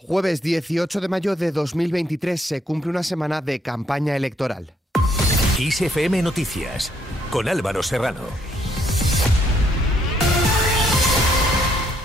Jueves 18 de mayo de 2023 se cumple una semana de campaña electoral. ISFM Noticias con Álvaro Serrano.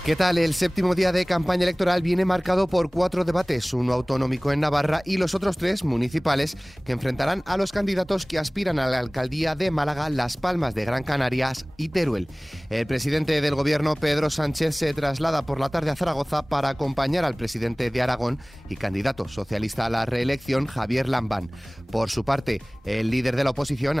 ¿Qué tal? El séptimo día de campaña electoral viene marcado por cuatro debates, uno autonómico en Navarra y los otros tres municipales que enfrentarán a los candidatos que aspiran a la alcaldía de Málaga, Las Palmas de Gran Canarias y Teruel. El presidente del gobierno, Pedro Sánchez, se traslada por la tarde a Zaragoza para acompañar al presidente de Aragón y candidato socialista a la reelección, Javier Lambán. Por su parte, el líder de la oposición,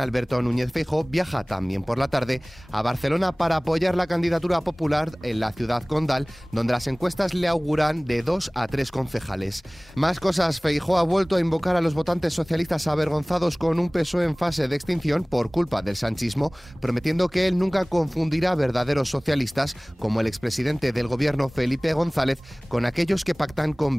Alberto Núñez Feijóo, viaja también por la tarde a Barcelona para apoyar la candidatura popular en la ciudad Condal, donde las encuestas le auguran de dos a tres concejales. Más cosas, Feijó ha vuelto a invocar a los votantes socialistas avergonzados con un peso en fase de extinción por culpa del sanchismo, prometiendo que él nunca confundirá verdaderos socialistas como el expresidente del gobierno Felipe González con aquellos que pactan con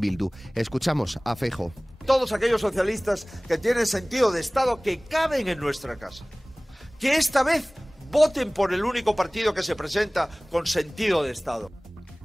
Bildu. Escuchamos a Feijó. Todos aquellos socialistas que tienen sentido de Estado que caben en nuestra casa. Que esta vez voten por el único partido que se presenta con sentido de Estado.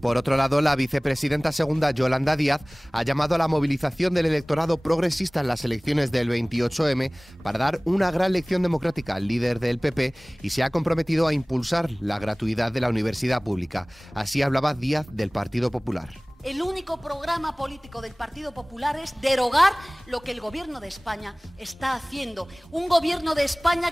Por otro lado, la vicepresidenta segunda, Yolanda Díaz, ha llamado a la movilización del electorado progresista en las elecciones del 28M para dar una gran lección democrática al líder del PP y se ha comprometido a impulsar la gratuidad de la universidad pública. Así hablaba Díaz del Partido Popular. El único programa político del Partido Popular es derogar lo que el Gobierno de España está haciendo. Un Gobierno de España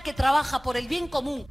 que trabaja por el bien común,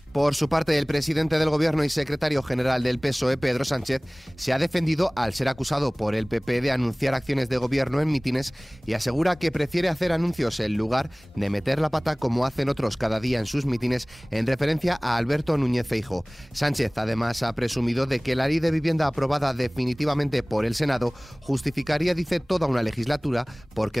por su parte, el presidente del Gobierno y secretario general del PSOE, Pedro Sánchez, se ha defendido al ser acusado por el PP de anunciar acciones de gobierno en mítines y asegura que prefiere hacer anuncios en lugar de meter la pata como hacen otros cada día en sus mítines en referencia a Alberto Núñez Feijo. Sánchez además ha presumido de que la ley de vivienda aprobada definitivamente por el Senado justificaría, dice, toda una legislatura porque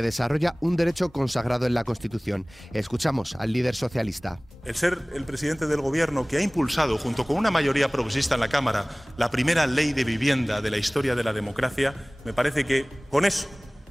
desarrolla un derecho consagrado en la Constitución. Escuchamos al líder socialista. El ser el presidente del Gobierno que ha impulsado, junto con una mayoría progresista en la Cámara, la primera ley de vivienda de la historia de la democracia, me parece que con eso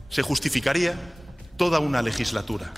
se justificaría toda una legislatura.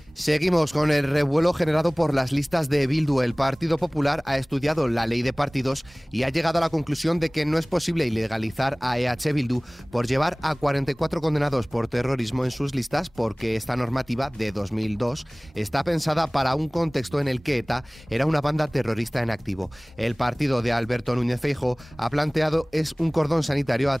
Seguimos con el revuelo generado por las listas de Bildu. El Partido Popular ha estudiado la ley de partidos y ha llegado a la conclusión de que no es posible ilegalizar a EH Bildu por llevar a 44 condenados por terrorismo en sus listas porque esta normativa de 2002 está pensada para un contexto en el que ETA era una banda terrorista en activo. El partido de Alberto Núñez Feijo ha planteado es un cordón sanitario a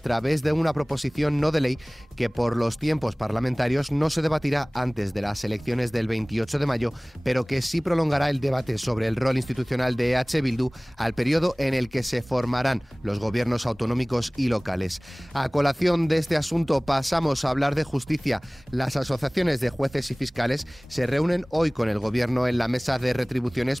través de una proposición no de ley que por los tiempos parlamentarios no se debatirá antes de las elecciones del 28 de mayo, pero que sí prolongará el debate sobre el rol institucional de EH Bildu al periodo en el que se formarán los gobiernos autonómicos y locales. A colación de este asunto pasamos a hablar de justicia. Las asociaciones de jueces y fiscales se reúnen hoy con el gobierno en la mesa de retribuciones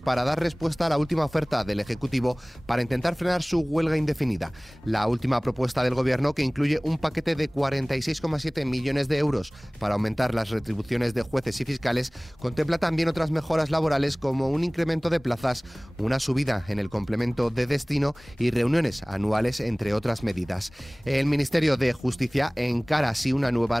para dar respuesta a la última oferta del Ejecutivo para intentar frenar su huelga indefinida. La última propuesta del gobierno que incluye un paquete de 46,7 millones de euros para aumentar las retribuciones de jueces y fiscales Contempla también otras mejoras laborales como un incremento de plazas, una subida en el complemento de destino y reuniones anuales, entre otras medidas. El Ministerio de Justicia encara así una nueva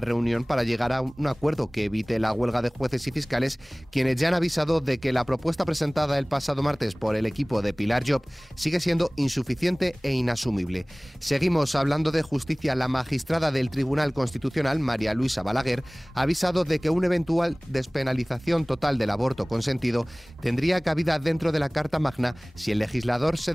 reunión para llegar a un acuerdo que evite la huelga de jueces y fiscales, quienes ya han avisado de que la propuesta presentada el pasado martes por el equipo de Pilar Job sigue siendo insuficiente e inasumible. Seguimos hablando de justicia. La magistrada del Tribunal Constitucional, María Luisa Balaguer, ha avisado de que un eventual despenalización total del aborto consentido tendría cabida dentro de la Carta Magna si el legislador se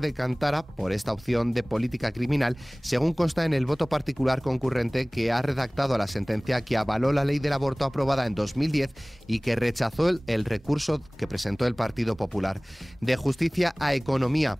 decantara por esta opción de política criminal, según consta en el voto particular concurrente que ha redactado la sentencia que avaló la ley del aborto aprobada en 2010 y que rechazó el recurso que presentó el Partido Popular. De justicia a economía,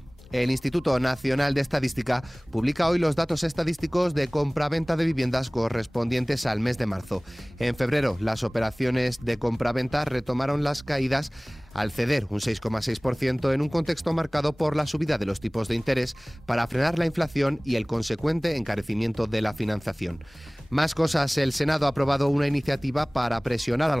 el Instituto Nacional de Estadística publica hoy los datos estadísticos de compra-venta de viviendas correspondientes al mes de marzo. En febrero, las operaciones de compra-venta retomaron las caídas al ceder un 6,6% en un contexto marcado por la subida de los tipos de interés para frenar la inflación y el consecuente encarecimiento de la financiación. Más cosas, el Senado ha aprobado una iniciativa para presionar al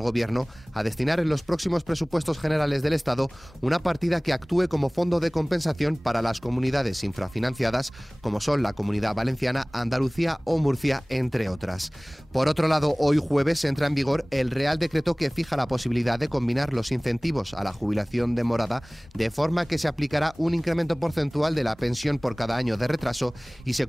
Gobierno a destinar en los próximos presupuestos generales del Estado una partida que actúe como fondo de compensación para las comunidades infrafinanciadas, como son la Comunidad Valenciana, Andalucía o Murcia, entre otras. Por otro lado, hoy jueves entra en vigor el Real Decreto que fija la posibilidad de combinar los incentivos a la jubilación demorada, de forma que se aplicará un incremento porcentual de la pensión por cada año de retraso y se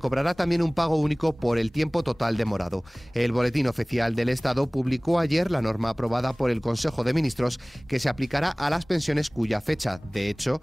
cobrará también un pago único por el tiempo total demorado. El Boletín Oficial del Estado publicó ayer la norma aprobada por el Consejo de Ministros que se aplicará a las pensiones cuya fecha, de hecho,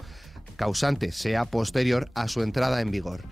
causante sea posterior a su entrada en vigor.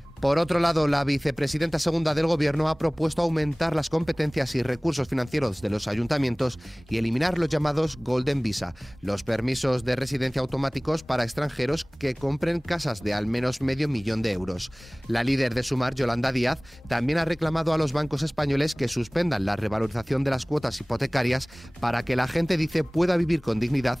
Por otro lado, la vicepresidenta segunda del Gobierno ha propuesto aumentar las competencias y recursos financieros de los ayuntamientos y eliminar los llamados Golden Visa, los permisos de residencia automáticos para extranjeros que compren casas de al menos medio millón de euros. La líder de Sumar, Yolanda Díaz, también ha reclamado a los bancos españoles que suspendan la revalorización de las cuotas hipotecarias para que la gente, dice, pueda vivir con dignidad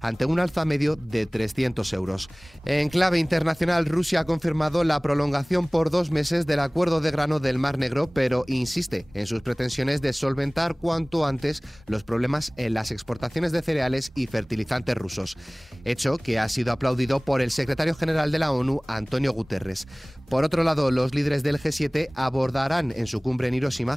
ante un alza medio de 300 euros. En clave internacional, Rusia ha confirmado la prolongación por dos meses del acuerdo de grano del Mar Negro, pero insiste en sus pretensiones de solventar cuanto antes los problemas en las exportaciones de cereales y fertilizantes rusos, hecho que ha sido aplaudido por el secretario general de la ONU, Antonio Guterres. Por otro lado, los líderes del G7 abordarán en su cumbre en Hiroshima,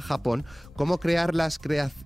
Japón, cómo crear las,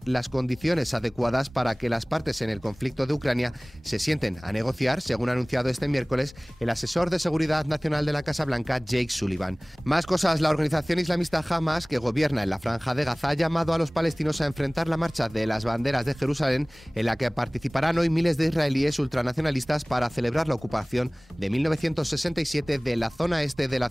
las condiciones adecuadas para que las partes en el conflicto de Ucrania se sienten a negociar, según ha anunciado este miércoles el asesor de seguridad nacional de la Casa Blanca, Jake Sullivan. Más cosas, la organización islamista Hamas, que gobierna en la franja de Gaza, ha llamado a los palestinos a enfrentar la marcha de las banderas de Jerusalén, en la que participarán hoy miles de israelíes ultranacionalistas para celebrar la ocupación de 1967 de la zona este de la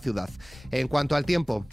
ciudad. En cuanto al tiempo.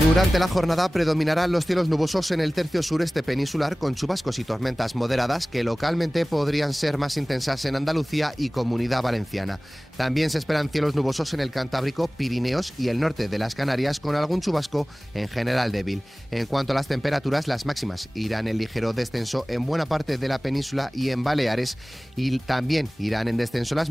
Durante la jornada predominarán los cielos nubosos en el tercio sureste peninsular con chubascos y tormentas moderadas que localmente podrían ser más intensas en Andalucía y Comunidad Valenciana. También se esperan cielos nubosos en el Cantábrico, Pirineos y el norte de las Canarias con algún chubasco en general débil. En cuanto a las temperaturas, las máximas irán en ligero descenso en buena parte de la península y en Baleares y también irán en descenso las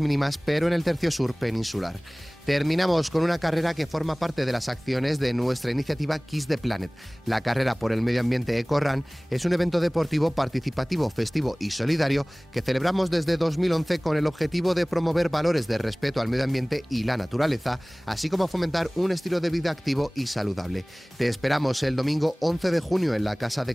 mínimas, pero en el tercio sur peninsular. Terminamos con una carrera que forma parte de las acciones de nuestra iniciativa Kiss the Planet. La carrera por el medio ambiente EcoRun es un evento deportivo participativo, festivo y solidario que celebramos desde 2011 con el objetivo de promover valores de respeto al medio ambiente y la naturaleza, así como fomentar un estilo de vida activo y saludable. Te esperamos el domingo 11 de junio en la Casa de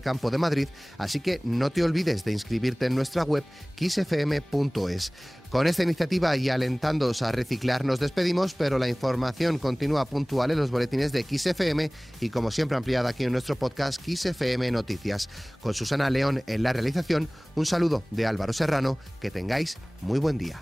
Campo de Madrid, así que no te olvides de inscribirte en nuestra web kissfm.es. Con esta iniciativa y alentándoos a reciclar nos despedimos, pero la información continúa puntual en los boletines de XFM y como siempre ampliada aquí en nuestro podcast XFM Noticias. Con Susana León en la realización, un saludo de Álvaro Serrano, que tengáis muy buen día.